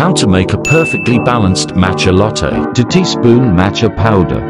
How to make a perfectly balanced matcha latte. 2 teaspoon matcha powder.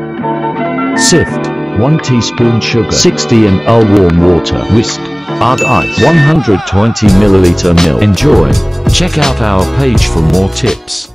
Sift. 1 teaspoon sugar. 60 ml warm water. Whisk. Add ice. 120 milliliter milk. Enjoy. Check out our page for more tips.